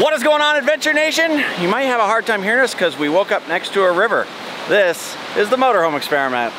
What is going on, Adventure Nation? You might have a hard time hearing us because we woke up next to a river. This is the motorhome experiment.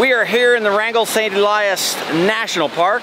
We are here in the Wrangell St. Elias National Park,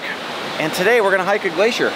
and today we're gonna hike a glacier.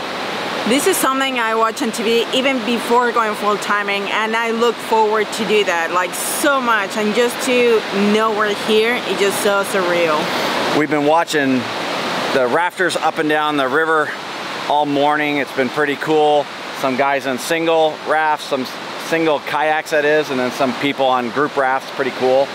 This is something I watch on TV even before going full timing and I look forward to do that like so much and just to know we're here it's just so surreal. We've been watching the rafters up and down the river all morning. It's been pretty cool. Some guys on single rafts, some single kayaks that is, and then some people on group rafts, pretty cool.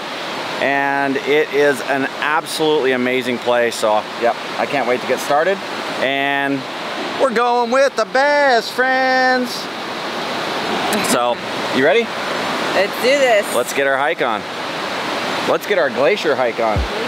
And it is an absolutely amazing place. So, yep, I can't wait to get started. And we're going with the best friends. So, you ready? Let's do this. Let's get our hike on. Let's get our glacier hike on.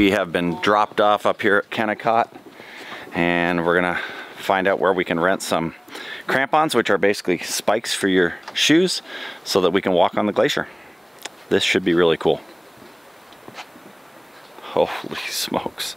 We have been dropped off up here at Kennecott and we're gonna find out where we can rent some crampons, which are basically spikes for your shoes so that we can walk on the glacier. This should be really cool. Holy smokes.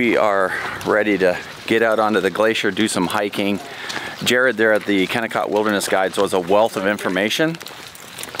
We are ready to get out onto the glacier, do some hiking. Jared there at the Kennecott Wilderness Guides was a wealth of information.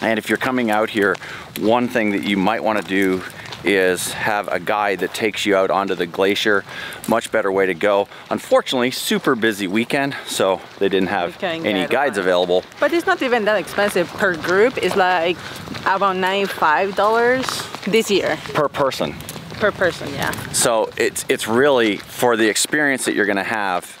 And if you're coming out here, one thing that you might want to do is have a guide that takes you out onto the glacier. Much better way to go. Unfortunately, super busy weekend, so they didn't have any guides available. But it's not even that expensive per group. It's like about $95 this year. Per person. Per person, yeah. So it's it's really for the experience that you're going to have.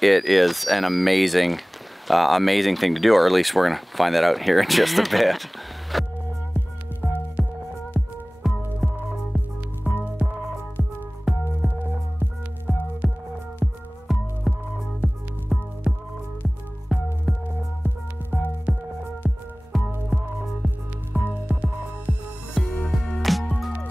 It is an amazing, uh, amazing thing to do, or at least we're going to find that out here in just a bit.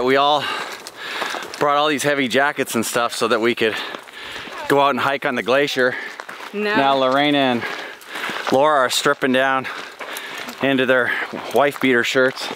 Right, we all brought all these heavy jackets and stuff so that we could go out and hike on the glacier. No. Now Lorena and Laura are stripping down into their wife beater shirts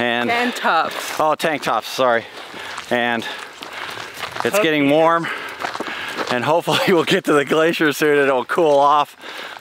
and and tops. oh tank tops, sorry. And it's getting warm and hopefully we'll get to the glacier soon and it'll cool off.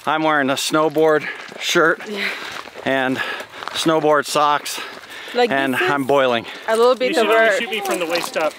I'm wearing a snowboard shirt and snowboard socks Like and I'm boiling. a little You bit should over. only shoot me from the waist up.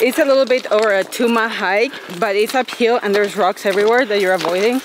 It's a little bit over a two mile hike, but it's uphill and there's rocks everywhere that you're avoiding.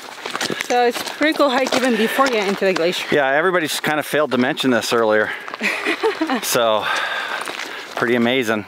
So it's a pretty cool hike even before you get into the glacier. Yeah, everybody's kind of failed to mention this earlier. so, pretty amazing.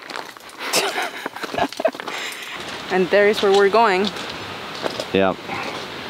And there is where we're going. Yep.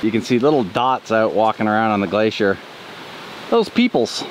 You can see little dots out walking around on the glacier. Those peoples.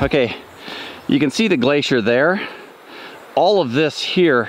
Okay, you can see the glacier there. All of this here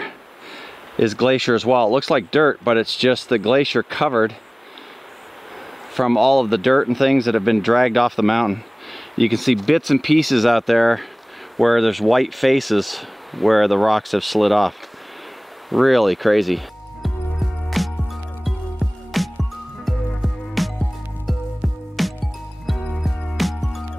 is glacier as well. It looks like dirt, but it's just the glacier covered from all of the dirt and things that have been dragged off the mountain. You can see bits and pieces out there where there's white faces where the rocks have slid off. Really crazy.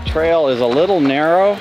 Trail is a little narrow,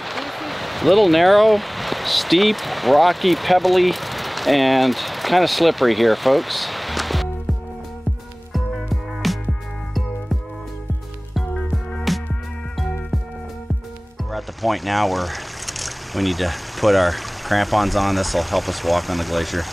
little narrow, steep, rocky, pebbly, and kind of slippery here, folks. We're at the point now where we need to put our crampons on. This will help us walk on the glacier.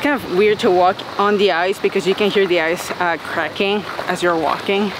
It's kind of weird to walk on the ice because you can hear the ice uh, cracking as you're walking.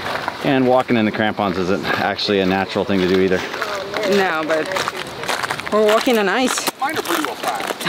And walking in the crampons isn't actually a natural thing to do either. No, but we're walking on ice. Mine are pretty well packed.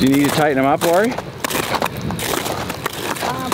Do you need to tighten them up, Lori? Uh,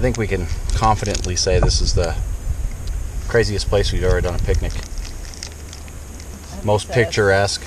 I think we can confidently say this is the craziest place we've ever done a picnic. Most picturesque,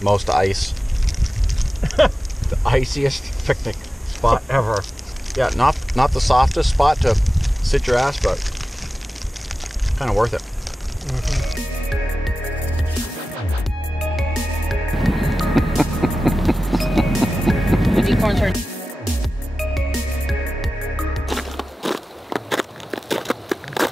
most ice, the iciest picnic spot ever. Yeah, not not the softest spot to sit your ass, but kind of worth it.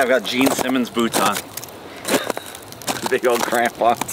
I've got Gene Simmons boots on. Big old crampons.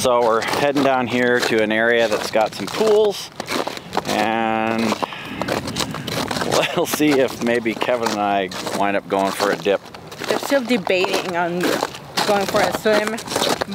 So we're heading down here to an area that's got some pools and we'll see if maybe Kevin and I wind up going for a dip. they're still debating on going for a swim,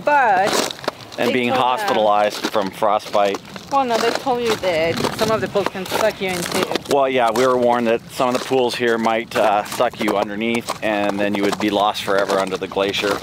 but and being hospitalized from frostbite. Well, no, they told you that some of the pools can suck you into. Well, yeah, we were warned that some of the pools here might uh, suck you underneath and then you would be lost forever under the glacier,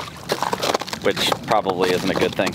which probably isn't a good thing.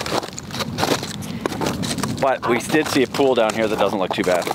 But we did see a pool down here that doesn't look too bad.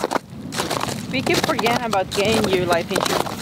We keep forgetting about getting you life insurance.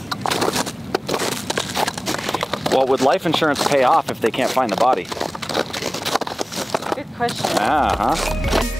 Well, would life insurance pay off if they can't find the body? Good question. Ah, huh?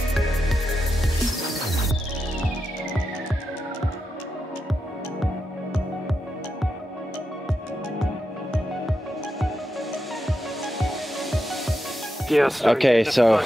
Yes. Okay, so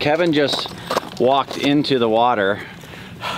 Kevin just walked into the water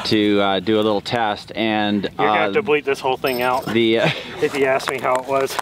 to uh, do a little test, and You're gonna have uh, to bleep this whole thing out the uh, if you ask me how it was.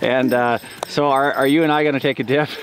and uh, so are, are you and I going to take a dip?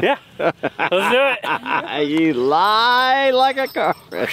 Yeah, let's do it. you lie like a carpet.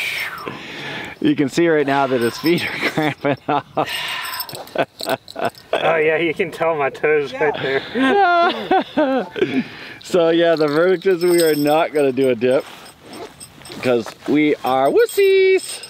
You can see right now that his feet are cramping up. Oh yeah, you can tell my toes right there. So yeah, the verdict is we are not going to do a dip because we are wussies.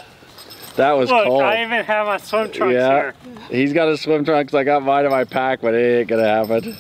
That was Look, cold. I even have my swim trunks yeah, here. he's got his swim trunks. I got mine in my pack, but it ain't gonna happen.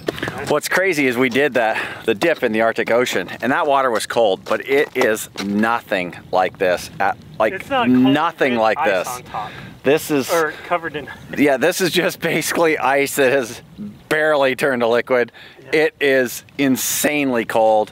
What's crazy is we did that the dip in the Arctic Ocean, and that water was cold, but it is nothing like this. At, like It's not cold, nothing it's like this. This is or covered in. yeah, this is just basically ice that has barely turned to liquid. It is insanely cold.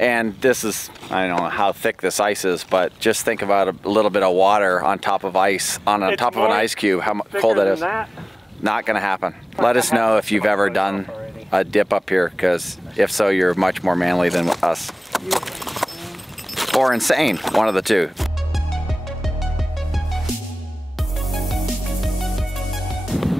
And this is, I don't know how thick this ice is, but just think about a little bit of water on top of ice, on, on top of an ice cube, how cold that than is. That. Not gonna happen. Let us know if you've ever done a dip up here, because if so, you're much more manly than us. Or insane, one of the two.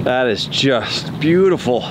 That is just beautiful.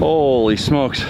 Holy smokes.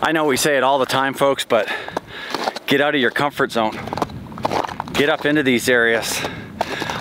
I know we say it all the time, folks, but get out of your comfort zone. Get up into these areas.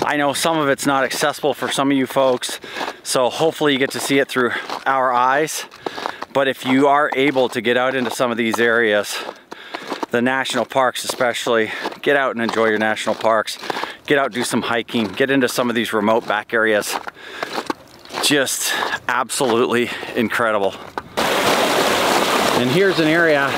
I know some of it's not accessible for some of you folks, so hopefully you get to see it through our eyes. But if you are able to get out into some of these areas, the national parks especially, get out and enjoy your national parks. Get out, do some hiking, get into some of these remote back areas. Just absolutely incredible. And here's an area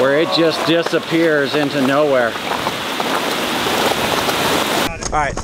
where it just disappears into nowhere. All right,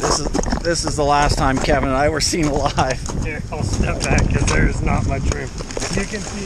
this is this is the last time Kevin and I were seen alive. Here, I'll step back because there's not much room. You can see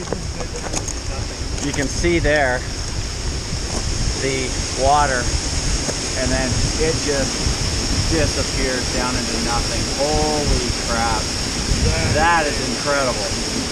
You can see there the water, and then it just disappears down into nothing. Holy crap! That is incredible.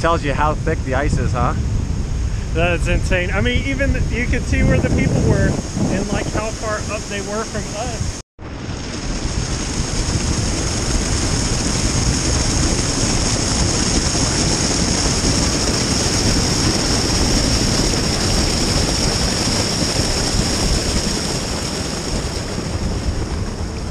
Tells you how thick the ice is, huh? That is insane. I mean, even you could see where the people were and like how far up they were from us.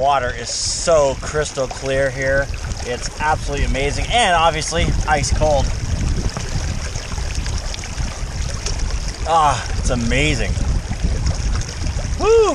Water is so crystal clear here. It's absolutely amazing and obviously ice cold. Ah, it's amazing. Woo!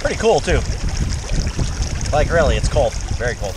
Pretty cool too. Like really, it's cold. Very cold.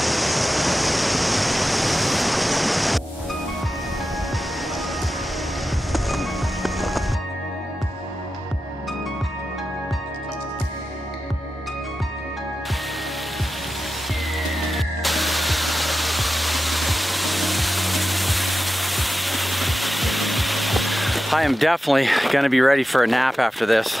I am definitely gonna be ready for a nap after this.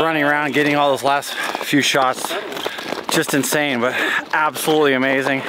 Running around, getting all those last few shots, just insane, but absolutely amazing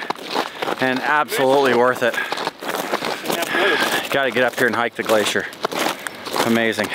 and absolutely worth it. Gotta get up here and hike the glacier. Amazing.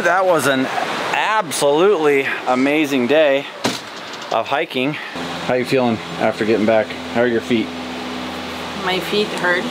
Whew, that was an absolutely amazing day of hiking. How you feeling after getting back? How are your feet? My feet hurt.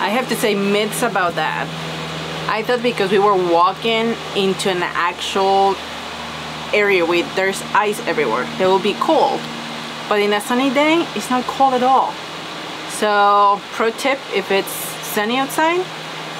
I have to say myths about that. I thought because we were walking into an actual area where there's ice everywhere, they will be cold. But in a sunny day, it's not cold at all. So pro tip, if it's sunny outside,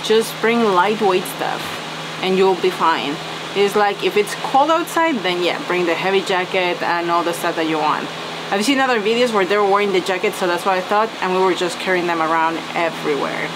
just bring lightweight stuff and you'll be fine. It's like if it's cold outside, then yeah, bring the heavy jacket and all the stuff that you want. I've seen other videos where they were wearing the jacket, so that's what I thought, and we were just carrying them around everywhere.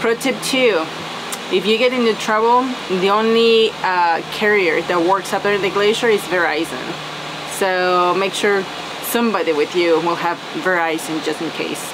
Pro tip two, if you get into trouble, the only uh, carrier that works up there in the glacier is Verizon. So make sure somebody with you will have Verizon just in case.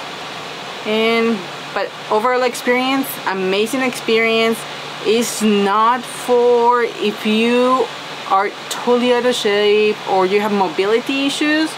And but overall experience, amazing experience. Is not for if you are totally out of shape or you have mobility issues.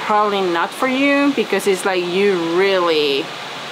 Probably not for you because it's like you really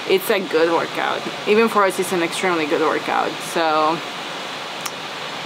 it's a good workout. Even for us, it's an extremely good workout. So,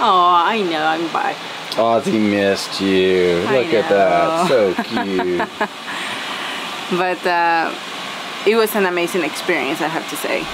oh, I know I'm back. Ozzy missed you. I Look at that. So cute. But uh, it was an amazing experience, I have to say.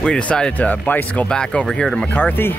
we decided to bicycle back over here to McCarthy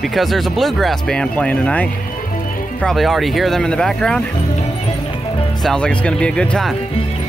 because there's a bluegrass band playing tonight. Probably already hear them in the background. Sounds like it's to be a good time.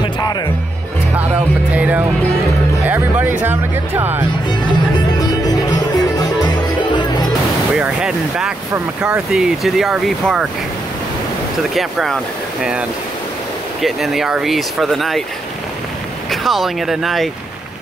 Potato. Potato, potato. Everybody's having a good time. We are heading back from McCarthy to the RV park, to the campground, and getting in the RVs for the night, calling it a night.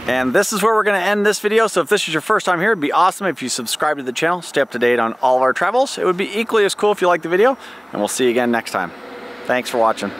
And this is where we're gonna end this video. So if this is your first time here, it'd be awesome if you subscribe to the channel, stay up to date on all of our travels. It would be equally as cool if you like the video, and we'll see you again next time. Thanks for watching.